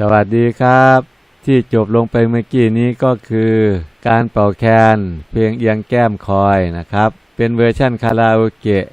สวัสดีครับ ที่จบลงไปเมื่อกี้นี้ก็คือ การเป่าแคนเพลงเอียงแก้มคอยนะครับ เป็นเวอร์ชั่นคาราโอเกะ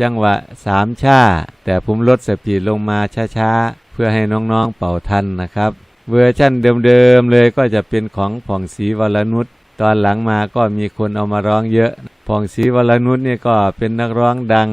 จังหวะสามชาแต่ผมลดสปีดลงมาช้าๆ เพื่อให้น้องๆเป่าทันนะครับ เวอร์ชั่นเดิมๆเลยก็จะเป็นของผ่องศรีวรนุชตอนหลังมาก็มีคนเอามาร้องเยอะผ่องศรีวรนุชนี่ก็เป็นนักร้องดัง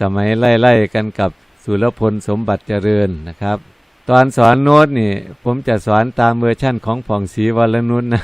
สมัยไล่ๆกันกับสุรพลสมบัติเจริญนะครับ ตอนสอนโน้ตนี่ ผมจะสอนตามเวอร์ชั่นของผ่องศรีวรนุชนะ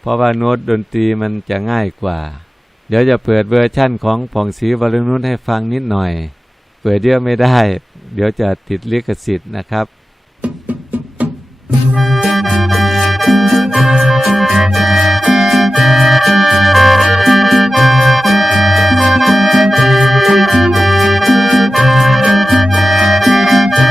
เพราะว่าโน้ตดนตรีมันจะง่ายกว่า เดี๋ยวจะเปิดเวอร์ชั่นของผ่องศรีวรนุชให้ฟังนิดหน่อย เปิดเยอะไม่ได้ เดี๋ยวจะติดลิขสิทธิ์นะครับ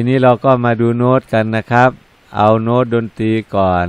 ทีนี้เราก็มาดูโน้ตกันนะครับ เอาโน้ตดนตรีก่อน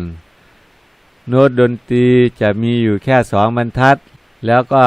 โน้ตดนตรีจะมีอยู่แค่สองบรรทัด แล้วก็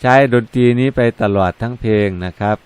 ใช้ดนตรีนี้ไปตลอดทั้งเพลงนะครับ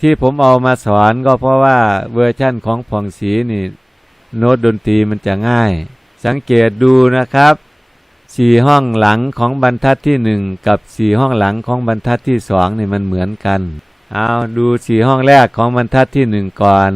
ที่ผมเอามาสอนก็เพราะว่าเวอร์ชั่นของผ่องศรีนี่โน้ตดนตรีมันจะง่าย สังเกตดูนะครับสี่ห้องหลังของบรรทัดที่หนึ่งกับสี่ห้องหลังของบรรทัดที่สองนี่มันเหมือนกัน เอาดูสี่ห้องแรกของบรรทัดที่หนึ่งก่อน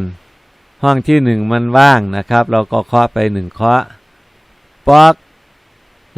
ห้องที่หนึ่งมันว่างนะครับ เราก็เคาะไปหนึ่งเคาะป๊อก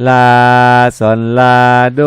ลาสอนลาโด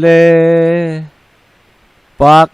เลป๊อก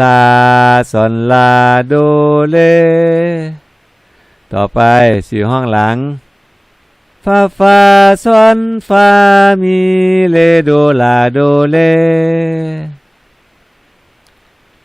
ลาสอนลาโดเลต่อไปสี่ห้องหลังฟาฟาซอนฟามีเลโดลาโดเล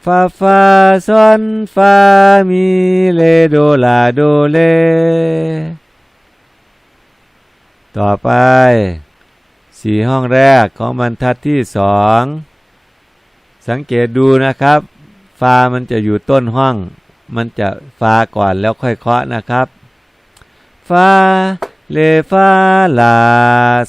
ฟาฟาซอนฟามีเลโดลาโดเล ต่อไปสี่ห้องแรกของบรรทัดที่สองสังเกตดูนะครับ ฟามันจะอยู่ต้นห้อง มันจะฟาก่อนแล้วค่อยเคาะนะครับ ฟาเลฟาลา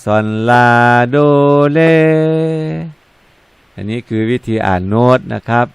ซอนลาโดเล อันนี้คือวิธีอ่านโน้ตนะครับ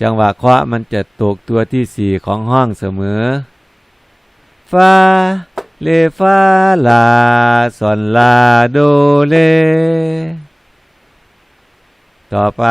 จังหวะเคาะมันจะตกตัวที่สี่ของห้องเสมอฟาเลฟาลาซอนลาโดเล ต่อไป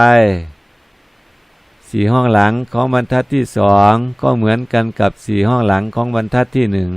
สี่ห้องหลังของบรรทัดที่สองก็เหมือนกันกับสี่ห้องหลังของบรรทัดที่หนึ่ง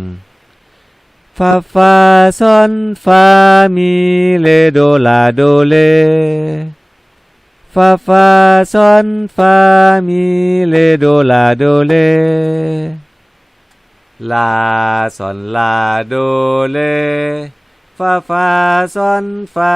ฟาฟาซอนฟามีเลโดลาโดเล ฟาฟาซอนฟามีเลโดลาโดเล ลาซอนลาโดเลฟาฟาซอนฟา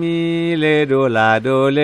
มีเลโดลาโดเล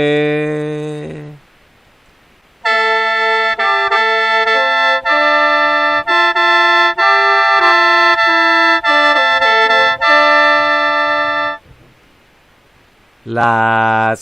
ลา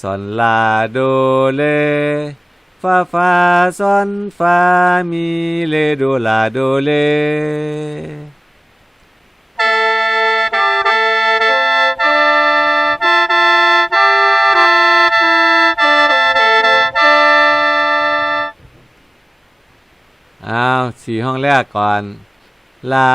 ซอนลาโดเลฟาฟาซอนฟามีเลโดลาโดเลอ้าวสี่ห้องแรกก่อน ลา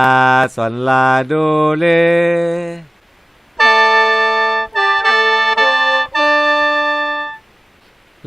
ซอนลาโดเล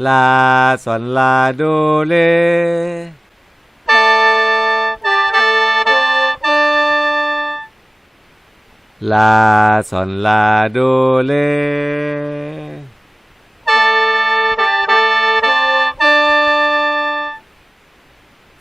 ลาสอนลาโดเลลาสอนลาโดเล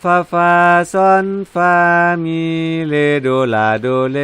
ฟาฟาซอนฟามีเลโดลาโดเล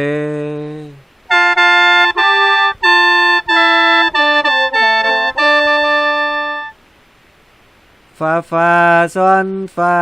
ฟาฟาซอนฟา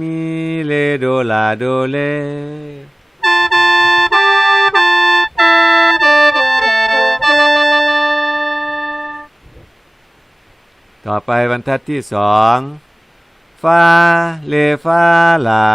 มีเลโดลาโดเล ต่อไปบรรทัดที่สองฟาเลฟาลา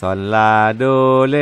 ซอนลาโดเล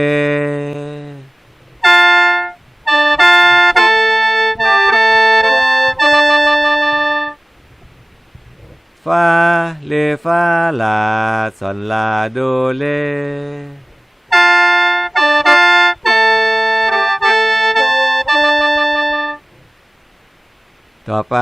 ฟาลาซอนลาโดเลต่อไป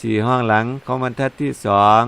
สี่ห้องหลังของบรรทัดที่สอง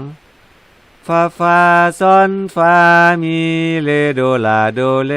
ฟาฟาซอนฟามีเลโดลาโดเล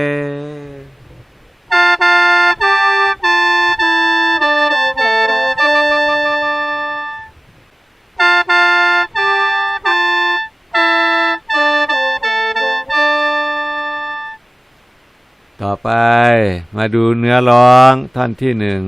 ต่อไปมาดูเนื้อร้องท่อนที่หนึ่ง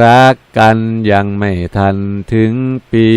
รักกันยังไม่ทันถึงปี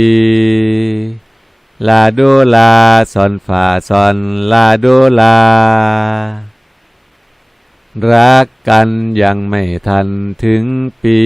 ลาโดลาซอนฝ่าซอนลาโดลา รักกันยังไม่ทันถึงปี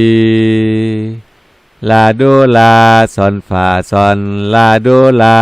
ลาโดลาซอนฝ่าซอนลาโดลา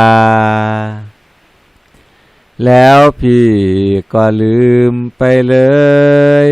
แล้วพี่ก็ลืมไปเลย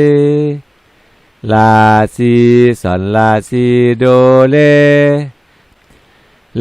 ลาซีสอนลาซีโดเล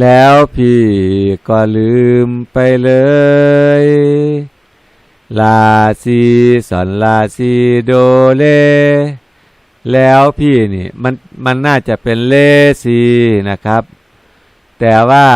แล้วพี่ก็ลืมไปเลย ลาซีสอนลาซีโดเล แล้วพี่นี่มันมันน่าจะเป็นเลซีนะครับ แต่ว่า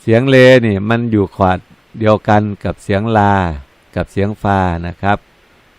เสียงเลนี่มันอยู่ขวาด เดียวกันกับเสียงลา กับเสียงฟานะครับ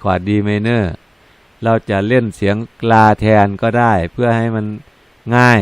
ขวาดดีไมเนอร์ เราจะเล่นเสียงลาแทนก็ได้เพื่อให้มันง่าย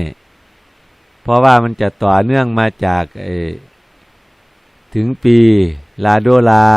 เพราะว่ามันจะต่อเนื่องมาจากถึงปีลาโดลา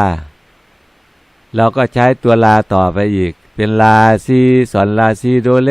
เราก็ใช้ตัวลาต่อไปอีก เป็นลาซีสอนลาซีโดเล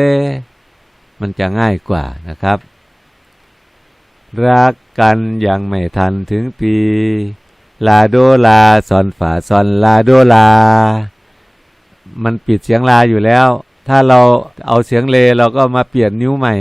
มันจะง่ายกว่านะครับ รักกันยังไม่ทันถึงปี ลาโดลาสอนฝาสอนลาโดลา มันปิดเสียงลาอยู่แล้ว ถ้าเราเอาเสียงเลเราก็มาเปลี่ยนนิ้วใหม่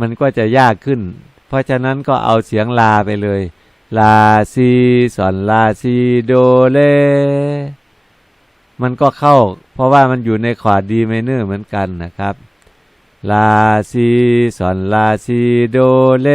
มันก็จะยากขึ้น เพราะฉะนั้นก็เอาเสียงลาไปเลย ลาซีสอนลาซีโดเล มันก็เข้า เพราะว่ามันอยู่ในขวาดดีไมเนอร์เหมือนกันนะครับลาซีสอนลาซีโดเล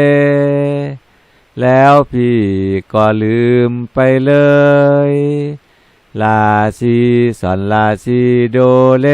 แล้วพี่ก็ลืมไปเลย ลาซีสอนลาซีโดเล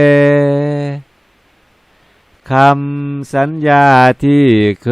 คำสัญญาที่เค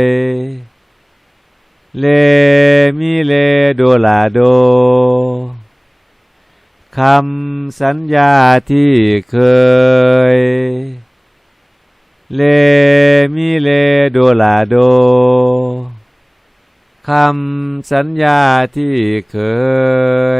ย เลมิเลโดลาโด คำสัญญาที่เคย เลมิเลโดลาโด คำสัญญาที่เค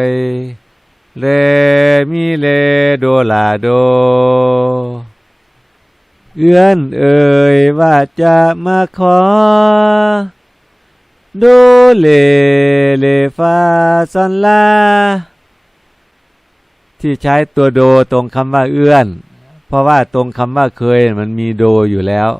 ย เลมิเลโดลาโด เอื้อนเอ่ยว่าจะมาขอ โดเลเลฟาซอนลา ที่ใช้ตัวโดตรงคำว่าเอื้อน เพราะว่าตรงคำว่าเคยมันมีโดอยู่แล้ว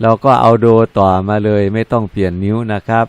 เราก็เอาโดต่อมาเลยไม่ต้องเปลี่ยนนิ้วนะครับ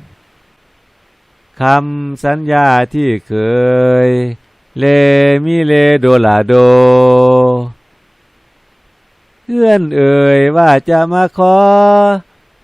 คำสัญญาที่เคย เลมิเลโดลาโด เพื่อนเอ่ยว่าจะมาขอ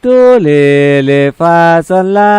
ตูเลเลฟาซอนลา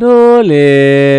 ดูเล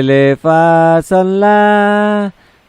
เลฟาซอนลา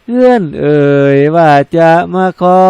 เพื่อนเอ่ยว่าจะมาขอ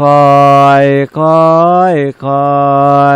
คอยคอยคอ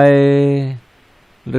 ยเร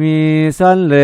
มีซอนเล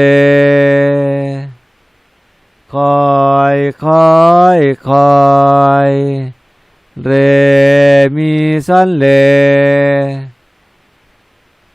คอยคอยคอยเรมีซอนเล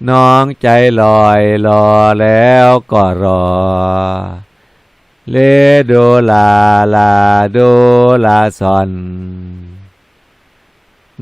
น้องใจลอยรอแล้วก็รอ เลโดลาลาโดลาซอน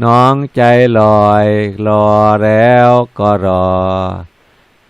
น้องใจลอยรอแล้วก็รอ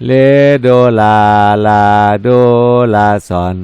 เลโดลาลาโดลาสอน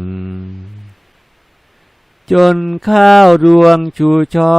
จนข้าวดวงชูช่อ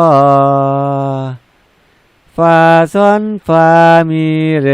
ฟาซ้อนฟ้ามีเร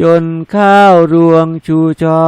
จนข้าวรวงชูช่อ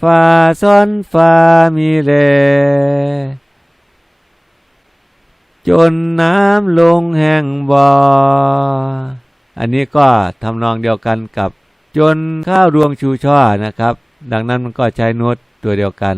ฟาซ้อนฟ้ามีเล จนน้ำลงแห่งบ่อ อันนี้ก็ทำนองเดียวกันกับ จนข้าวรวงชูช่อนะครับ ดังนั้นมันก็ใช้โน้ตตัวเดียวกัน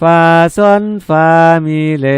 ฟาซ้อนฟามีเล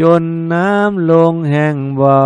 จนน้ำลงแห่งบ่อ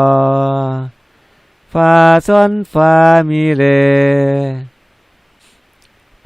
ฟาซ้อนฟามีเล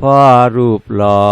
พ่อรูปหล่อ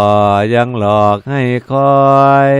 ยังหลอกให้คอย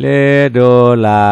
เลโดลา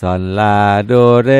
สอนลาโดเร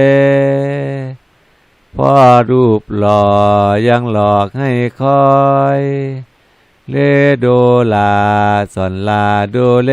พ่อรูปหล่อยังหลอกให้คอย เลโดลาสอนลาโดเล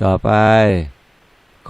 ต่อไป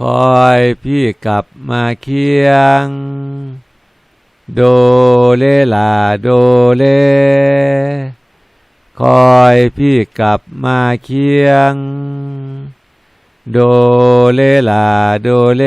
คอยพี่กลับมาเคียง โดเลลาโดเลคอยพี่กลับมาเคียง โดเลลาโดเล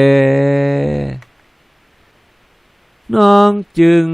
น้องจึง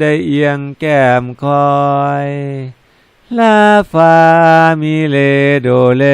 ได้เอียงแก้มคอยลาฟ้ามีเลโดเล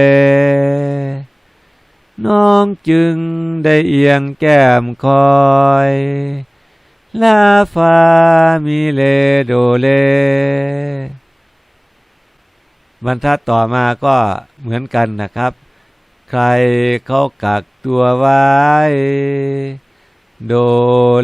น้องจึงได้เอียงแก้มคอยลาฟ้ามีเลโดเล บรรทัดต่อมาก็เหมือนกันนะครับ ใครเขากักตัวไว้ โด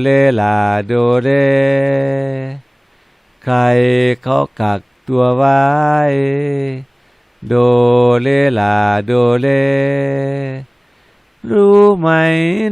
เลลาโดเรใครเขากักตัวไว้ โดเลลาโดเล รู้ไหม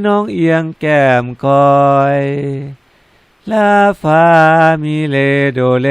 น้องเอียงแก้มคอยลาฟ้ามีเลโดเล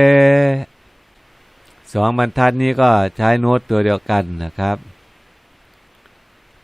สองบรรทัดนี้ก็ใช้โน้ตตัวเดียวกันนะครับ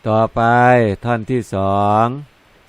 ต่อไปท่อนที่สอง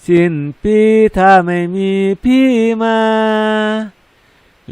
สิ้นปีถ้าไม่มีพี่มา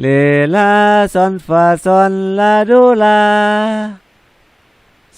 เลลาซอนฟาซอนลาโดลา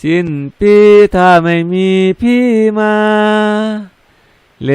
สิ้นปีถ้าไม่มีพี่มา เล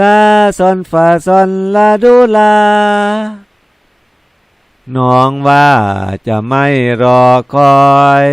ลาซอนฟาซอนลาโดลา น้องว่าจะไม่รอคอย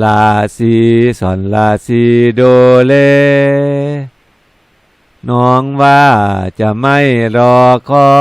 ลาซีสอนลาซีโดเลน้องว่าจะไม่รอคอ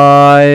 ย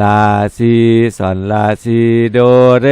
ลาซีสอนลาซีโดเร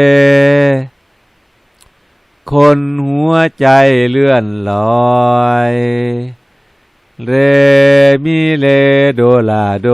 คนหัวใจเลื่อนลอย เรมิเลโดลาโด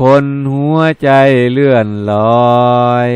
คนหัวใจเลื่อนลอย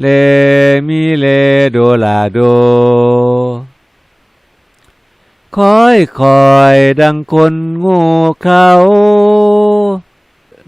เลมิเลโดลาโด คอยคอยดังคนง่เขา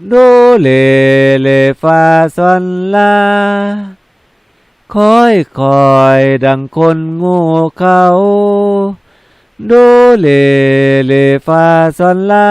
โดเลเลฟาซอนลา คอยคอยดังคนง่เขาโดเลเลฟาซอนลา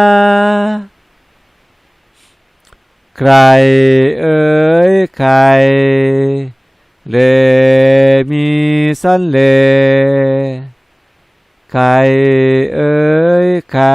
ใครเอ่ยใคร เลมีสันเลใครเอ่ยใคร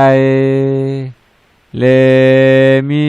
เลมี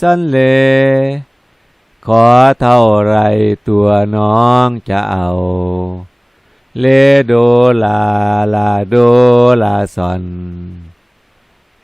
สันเล ขอเท่าไรตัวน้องจะเอา เลโดลาลาโดลาซอน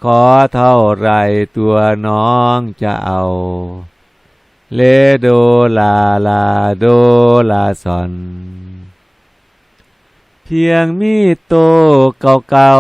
ขอเท่าไรตัวน้องจะเอา เลโดลาลาโดลาซอน เพียงมีโตเก่า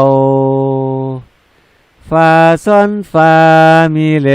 ๆฟ้าซ้อนฟามีเล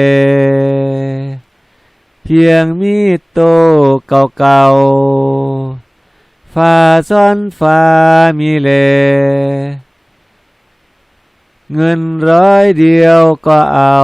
เพียงมีโตเก่าๆฟ้าซ้อนฟามีเล เงินร้อยเดียวก็เอา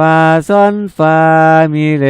ฟ้าซ้อนฟ้ามีเล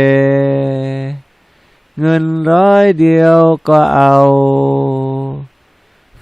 เงินร้อยเดียวก็เอา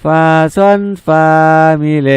ฟ้าซ้อนฟ้ามีเล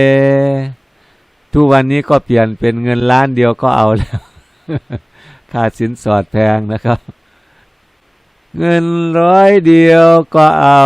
ทุกวันนี้ก็เปลี่ยนเป็นเงินล้านเดียวก็เอาแล้วค่าสินสอดแพงนะครับ เงินร้อยเดียวก็เอา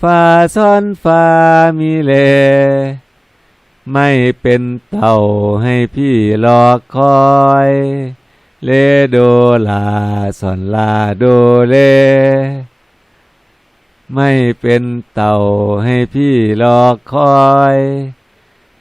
ฟ้าซ้อนฟ้ามีเล ไม่เป็นเต่าให้พี่รอคอย เลโดลาสอนลาโดเล ไม่เป็นเต่าให้พี่รอคอย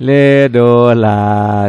เลโดลา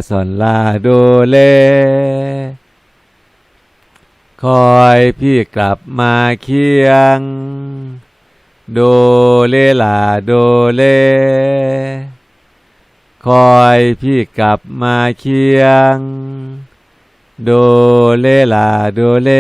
สอนลาโดเล คอยพี่กลับมาเคียง โดเลลาโดเล คอยพี่กลับมาเคียง โดเลลาโดเล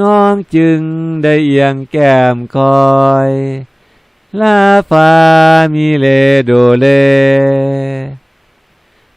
น้องจึงได้เอียงแก้มคอยลาฟ้ามีเลโดเล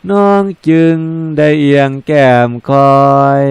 น้องจึงได้เอียงแก้มคอย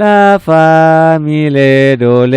ลาฟ้ามีเลโดเล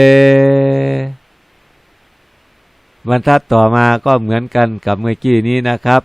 บรรทัดต่อมาก็เหมือนกันกับเมื่อกี้นี้นะครับ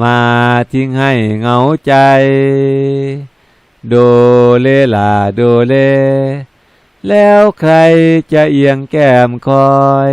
มาทิ้งให้เหงาใจ โดเลลาโดเล แล้วใครจะเอียงแก้มคอย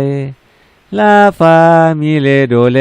ลาฟ้ามีเลโดเล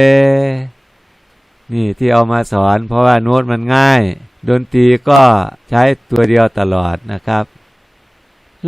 นี่ที่เอามาสอนเพราะว่าโน้ตมันง่าย ดนตรีก็ใช้ตัวเดียวตลอดนะครับ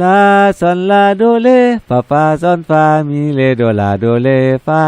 ลาซอนลาโดเลฟาฟาซอนฟามีเลโดลาโดเลฟา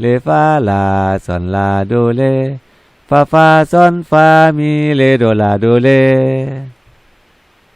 เลฟาลาซอนลาโดเล ฟาฟาซอนฟามีเลโดลาโดเล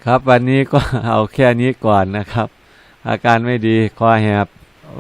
ครับวันนี้ก็เอาแค่นี้ก่อนนะครับ อาการไม่ดีคอแหบ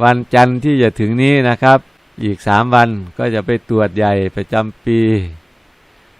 วันจันทร์ที่จะถึงนี้นะครับ อีกสามวันก็จะไปตรวจใหญ่ประจำปี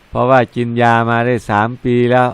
เพราะว่ากินยามาได้สามปีแล้ว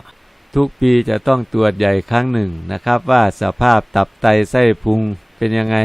ทุกปีจะต้องตรวจใหญ่ครั้งหนึ่งนะครับ ว่าสภาพตับไตไส้พุงเป็นยังไง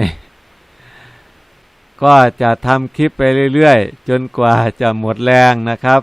ก็จะทำคลิปไปเรื่อยๆ จนกว่าจะหมดแรงนะครับ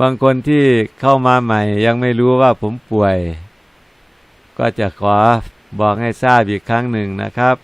บางคนที่เข้ามาใหม่ ยังไม่รู้ว่าผมป่วย ก็จะขอบอกให้ทราบอีกครั้งหนึ่งนะครับ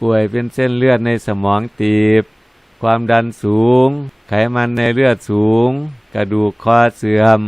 ป่วยเป็นเส้นเลือดในสมองตีบ ความดันสูง ไขมันในเลือดสูง กระดูกคอเสื่อม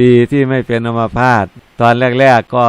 ดีที่ไม่เป็นอัมพาต ตอนแรก ๆก็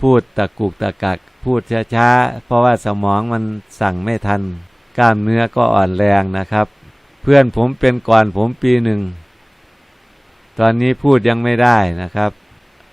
พูดตะกุกตะกัก พูดช้าๆ เพราะว่าสมองมันสั่งไม่ทัน กล้ามเนื้อก็อ่อนแรงนะครับ เพื่อนผมเป็นก่อนผมปีหนึ่ง ตอนนี้พูดยังไม่ได้นะครับ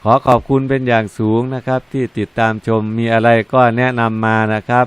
ขอขอบคุณเป็นอย่างสูงนะครับ ที่ติดตามชมมีอะไรก็แนะนำมานะครับ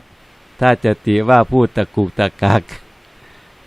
ถ้าจะติว่าพูดตะกุกตะกัก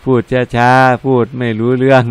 พูดช้าๆ พูดไม่รู้เรื่อง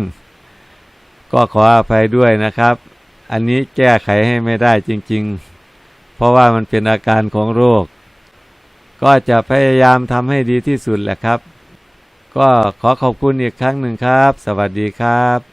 ก็ขออภัยด้วยนะครับ อันนี้แก้ไขให้ไม่ได้จริง ๆ เพราะว่ามันเป็นอาการของโรค ก็จะพยายามทำให้ดีที่สุดแหละครับ ก็ขอขอบคุณอีกครั้งหนึ่งครับ สวัสดีครับ